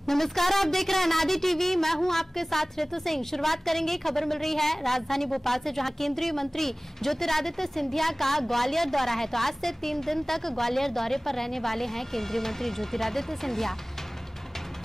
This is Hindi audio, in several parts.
नमस्कार, आप देख रहे हैं नादी टीवी। मैं हूँ आपके साथ ऋतु सिंह। शुरुआत करेंगे, खबर मिल रही है राजधानी भोपाल से, जहाँ केंद्रीय मंत्री ज्योतिरादित्य सिंधिया का ग्वालियर दौरा है। तो आज से तीन दिन तक ग्वालियर दौरे पर रहने वाले हैं केंद्रीय मंत्री ज्योतिरादित्य सिंधिया।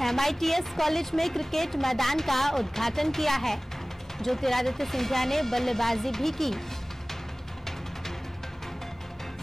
एमआईटीएस कॉलेज में क्रिकेट मैदान का उद्घाटन किया है। ज्योतिरादित्य सिंधिया ने बल्लेबाजी भी की।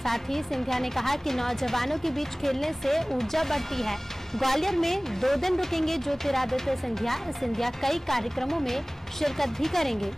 साथ ही सिंधिया ने कहा कि नौजवानों के बीच खेलने से ऊर्जा बढ़ती है। ग्वालियर में दो दिन रुकेंगे ज्योतिरादित्य सिंधिया। सिंधिया कई कार्यक्रमों में शिरकत भी करेंगे।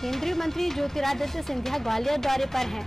केंद्रीय मंत्री ज्योतिरादित्य सिंधिया ग्वालियर दौरे पर हैं।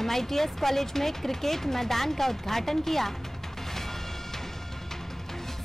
एमआईटीएस कॉलेज में क्रिकेट मैदान का उद्घाटन किया।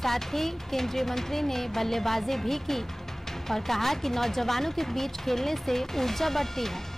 साथ ही केंद्रीय मंत्री ने बल्लेबाजी भी की और कहा कि नौजवानों के बीच खेलने से ऊर्जा बढ़ती है।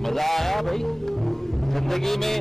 मज़ा आया भाई। ज़िंदगी में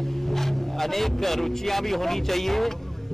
अनेक रुचियाँ भी होनी चाहिए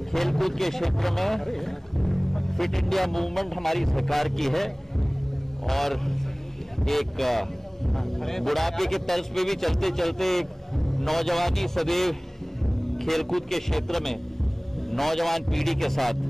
खेलकूद के क्षेत्र में। फिट इंडिया मूवमेंट हमारी सरकार की है और एक बुढ़ापे के तर्ज पे भी चलते चलते एक नौजवानी सदैव खेलकूद के क्षेत्र में नौजवान पीढ़ी के साथ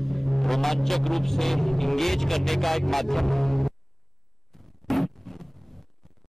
रोमांचक रूप से इंगेज करने का एक माध्यम